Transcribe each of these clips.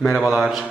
Merhabalar.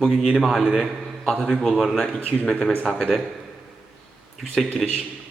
Bugün yeni mahallede Atatürk Bulvarı'na 200 metre mesafede yüksek giriş,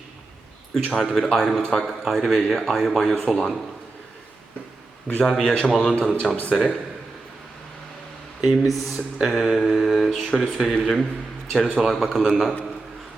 3 artı bir ayrı mutfak, ayrı WC, ayrı banyosu olan güzel bir yaşam alanını tanıtacağım sizlere. Evimiz eee, şöyle söyleyebilirim, çevresi olarak bakıldığında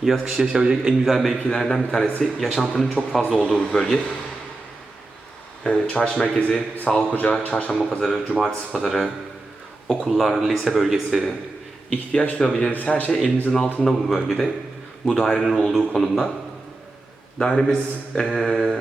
yaz kış yaşayabilecek en güzel mevkilerden bir tanesi. Yaşantının çok fazla olduğu bir bölge. Ee, çarşı merkezi, sağlık ocağı, çarşamba pazarı, cumartesi pazarı, okullar, lise bölgesi, ihtiyaç duyabileceğiniz her şey elinizin altında bu bölgede. Bu dairenin olduğu konumda. Dairemiz ee,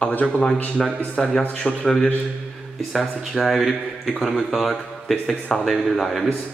alacak olan kişiler ister yaz kış oturabilir, isterse kiraya verip ekonomik olarak destek sağlayabilir dairemiz.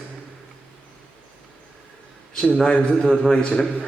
Şimdi dairemizin tanıtımına geçelim.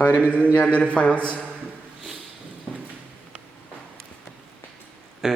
Dairemizin yerleri fayans, Ee,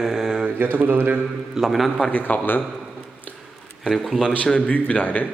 yatak odaları laminat parke kaplı. Yani kullanışlı ve büyük bir daire.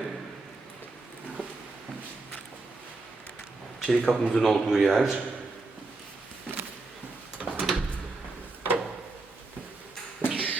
Çelik kapımızın olduğu yer.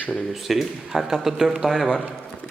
Şöyle göstereyim. Her katta 4 daire var.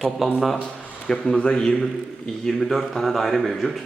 Toplamda yapımızda 20 24 tane daire mevcut.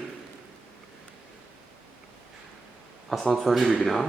Asansörlü bir bina.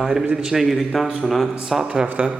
Dairemizin içine girdikten sonra sağ tarafta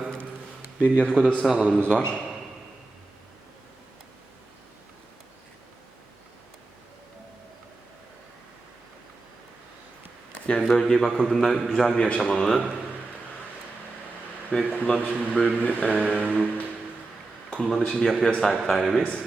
bir yatak odası alanımız var. Yani bölgeye bakıldığında güzel bir yaşam alanı ve kullanışlı bir bölümlü, eee kullanışlı bir yapıya sahip dairemiz.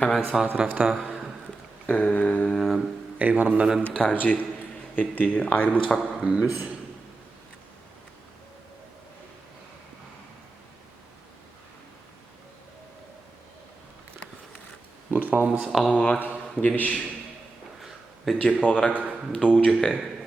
Hemen sağ tarafta eee ev hanımlarının tercih ettiği ayrı mutfak bölümümüz. Mutfağımız alan olarak geniş ve cephe olarak doğu cephe.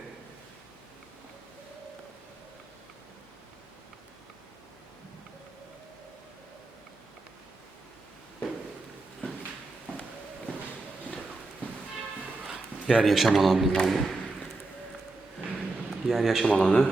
Yer yaşam alanından Yer yaşam alanı.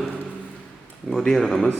Bu diğer odamız.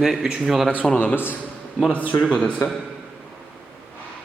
Ve üçüncü olarak son odamız. Burası çocuk odası.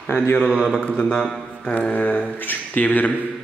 Yani diğer odalara bakıldığında eee, küçük diyebilirim.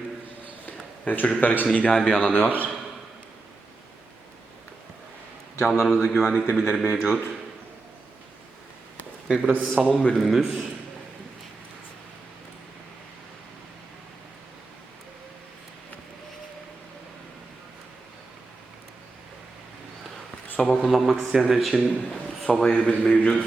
Yani çocuklar için ideal bir alanı var. Camlarımızda güvenlik demirleri mevcut. Ve burası salon bölümümüz. Soba kullanmak isteyenler için soba yeri mevcut.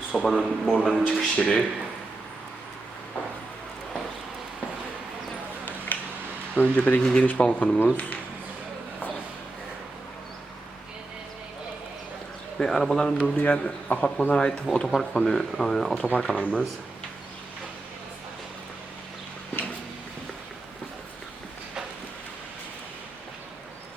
Sobanın borularının çıkış yeri. Ön cephedeki geniş balkonumuz. Ve arabaların durduğu yer apartmanlara ait otopark alanı, e, otopark alanımız.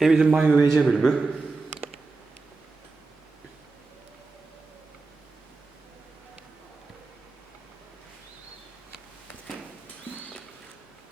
Evimizin banyo ve WC bölümü.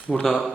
Burada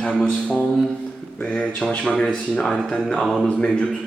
termosifon ve çamaşır makinesi yine ayrıca alanımız mevcut.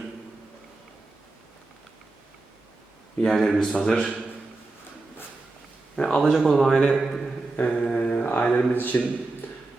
Yerlerimiz hazır. Ve alacak olan aile e, ailelerimiz için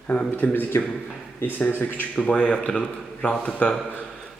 hemen bir temizlik yapıp istenirse küçük bir boya yaptırılıp rahatlıkla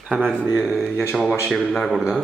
hemen e, yaşama başlayabilirler burada.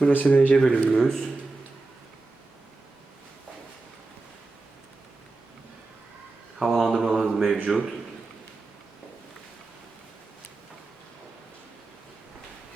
Burası WC bölümümüz. Havalandırmalarımız mevcut.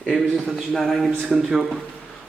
Evimizin satışında herhangi bir sıkıntı yok.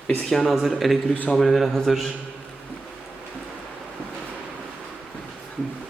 İskan hazır, elektrik su aboneleri hazır.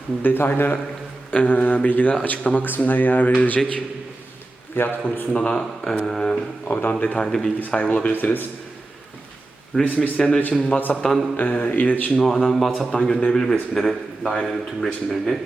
Detaylı e, bilgiler açıklama kısmına yer verilecek. Fiyat konusunda da e, oradan detaylı bilgi sahibi olabilirsiniz. Resim isteyenler için WhatsApp'tan e, iletişim numaradan WhatsApp'tan gönderebilirim resimleri, dairenin tüm resimlerini.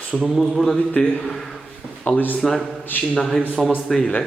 Sunumumuz burada bitti. Alıcısına şimdiden hayırlısı olması dileğiyle.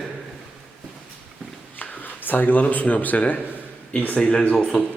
Saygılarımı sunuyorum size. İyi seyirleriniz olsun.